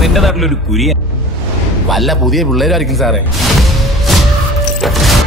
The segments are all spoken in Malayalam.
നിന്റെ നാട്ടിലൊരു കുരിയ. വല്ല പുതിയ പിള്ളേരായിരിക്കും സാറേ.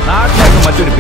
നാട്ടിലേക്ക് മറ്റൊരു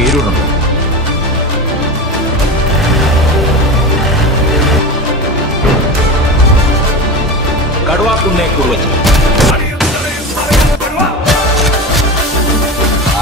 കുറുവച്ചൻ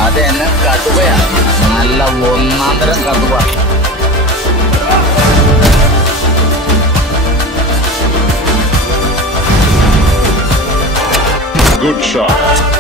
അതെന്നെ കടുവയാണ് നല്ല ഒന്നാന്തരം കടുവ. good shot.